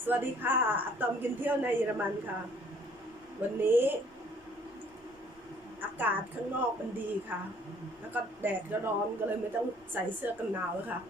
สวัสดีค่ะอะตอมกินเที่ยวในเยอรมันค่ะ วันนี้ อากาศข้างนอกมันดีค่ะ แล้วก็แดดก็ร้อนก็เลยไม่ต้องใส่เสื้อกันหนาวแล้วค่ะ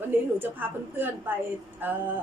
วันนี้หนูจะพาเพื่อนๆไปเอ่อ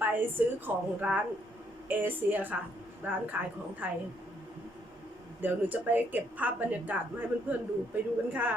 ไปซื้อของร้านเอเชียค่ะ ร้านขายของไทย เดี๋ยวหนูจะไปเก็บภาพบรรยากาศมาให้เพื่อนๆดูไปดูกันค่ะ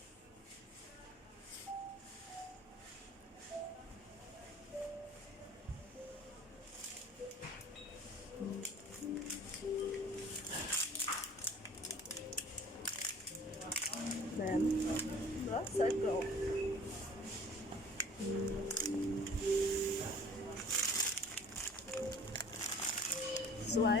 สวย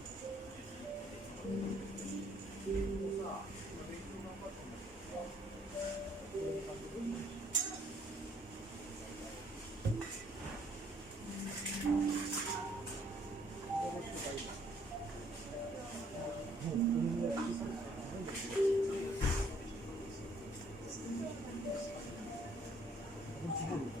করবো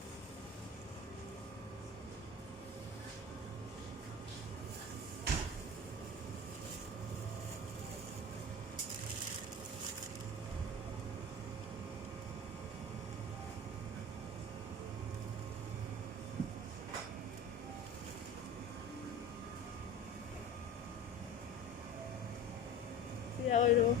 Hello.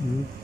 Hmm.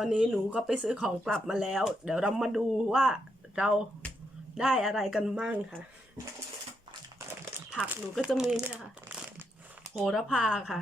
อนนี้หนูก็ไปซื้อของกลับมาแล้ว เดี๋ยวเรามาดูว่าเราได้อะไรกันมั่งค่ะ ผักหนูก็จะมีเนี่ยค่ะ โหระพาค่ะ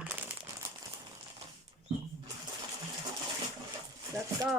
แล้วก็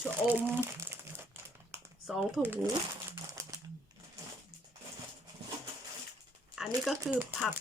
ชะอมสองถุง อันนี้ก็คือผัก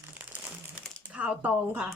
ข้าวตองค่ะ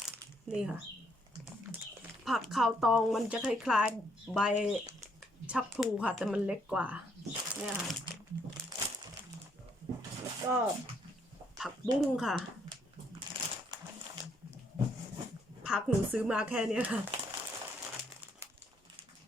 นี่ค่ะ ผักข้าวตองมันจะคล้ายๆใบชักพลูค่ะ แต่มันเล็กกว่า เนี่ยค่ะ แล้วก็ผักบุ้งค่ะ ผักหนูซื้อมาแค่นี้ค่ะ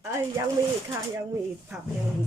เอ้ยยังมีอีกค่ะ ยังมีอีกผักยังมี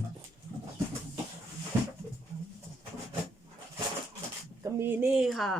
ก็มีนี่ค่ะ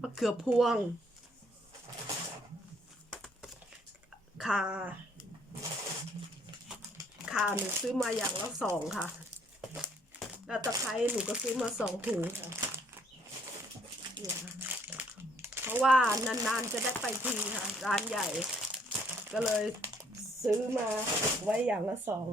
มะเขือพวง ข่าข่าหนูซื้อมาอย่างละสองค่ะ แล้วตะไคร้หนูก็ซื้อมาสองถุงค่ะเนี่ยเพราะว่านานๆจะได้ไปทีค่ะ ร้านใหญ่ ก็เลยซื้อมาไว้อย่างละสอง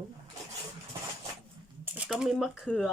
ก็มีมะเขือ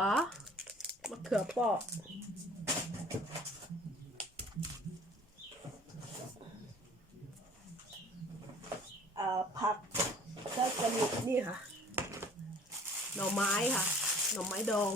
มะเขือเปราะเอ่อ ผักก็จะมีนี่ค่ะ หน่อไม้ค่ะ หน่อไม้ดอง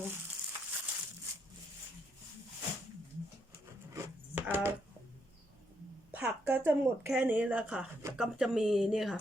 ผักก็จะหมดแค่นี้แล้วค่ะ แล้วก็จะมีนี่ค่ะ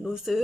หนูซื้อ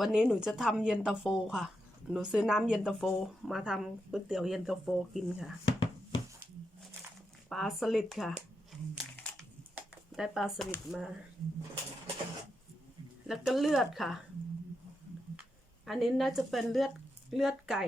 วันนี้หนูจะทำเย็นตาโฟค่ะ หนูซื้อน้ำเย็นตาโฟ มาทำก๋วยเตี๋ยวเย็นตาโฟกินค่ะ ปลาสลิดค่ะ ได้ปลาสลิดมา แล้วก็เลือดค่ะ อันนี้น่าจะเป็นเลือดเลือดไก่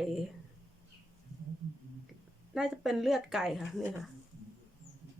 น่าจะเป็นเลือดไก่ค่ะนี่ค่ะ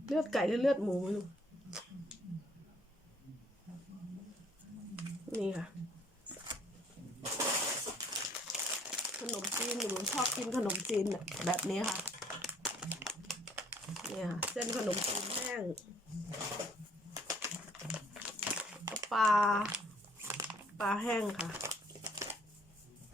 เลือดไก่หรือเลือดหมูไม่รู้นี่ค่ะ ขนมจีนหนูชอบกินขนมจีนแบบนี้ค่ะ เนี่ยค่ะเส้นขนมจีนแห้งา ปลาแห้งค่ะ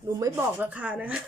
หนูไม่บอกราคานะคะ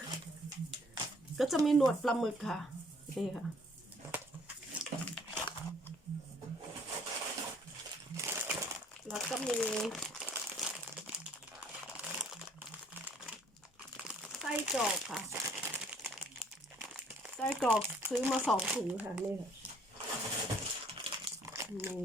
ก็จะมีหนวดปลาหมึกค่ะ นี่ค่ะ แล้วก็มีไส้กรอกค่ะ ไส้กรอกซื้อมาสองถุงค่ะ นี่ค่ะนี่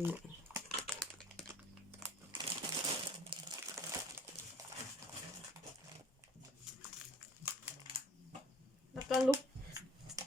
แล้ว ก็ลูก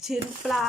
ชิ้นปลา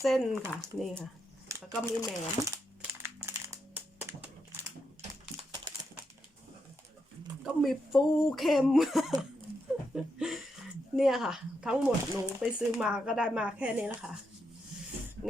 เส้นค่ะ นี่ค่ะ แล้วก็มีแหนมก็มีปูเค็ม เนี่ยค่ะ ทั้งหมดหนูไปซื้อมาก็ได้มาแค่นี้แหละค่ะ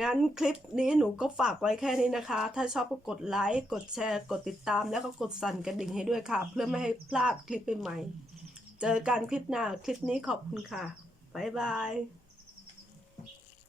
งั้นคลิปนี้หนูก็ฝากไว้แค่นี้นะคะ ถ้าชอบก็กดไลค์ กดแชร์ กดติดตาม แล้วก็กดสั่นกระดิ่งให้ด้วยค่ะ เพื่อไม่ให้พลาดคลิปใหม่ๆ เจอกันคลิปหน้า คลิปนี้ขอบคุณค่ะ บ๊ายบาย